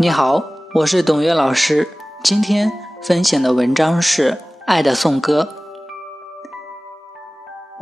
你好，我是董月老师。今天分享的文章是《爱的颂歌》。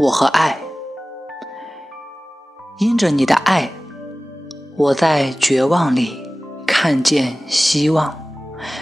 我和爱，因着你的爱，我在绝望里看见希望，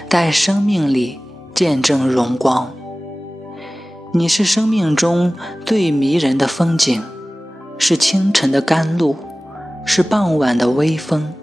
在生命里见证荣光。你是生命中最迷人的风景，是清晨的甘露，是傍晚的微风。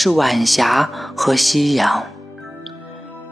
是晚霞和夕阳，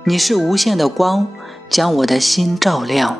你是无限的光，将我的心照亮；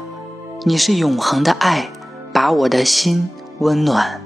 你是永恒的爱，把我的心温暖。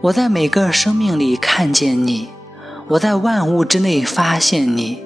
我在每个生命里看见你，我在万物之内发现你，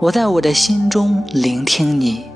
我在我的心中聆听你。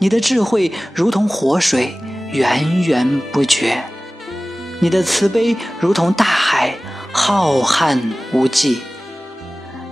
你的智慧如同活水，源源不绝；你的慈悲如同大海。浩瀚无际，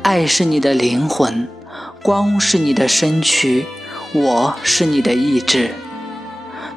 爱是你的灵魂，光是你的身躯，我是你的意志。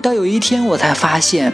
到有一天，我才发现，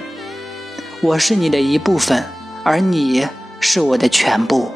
我是你的一部分，而你是我的全部。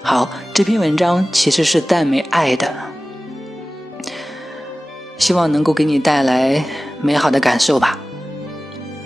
好，这篇文章其实是赞美爱的，希望能够给你带来美好的感受吧。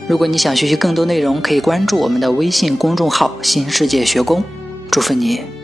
如果你想学习更多内容，可以关注我们的微信公众号“新世界学宫”。祝福你。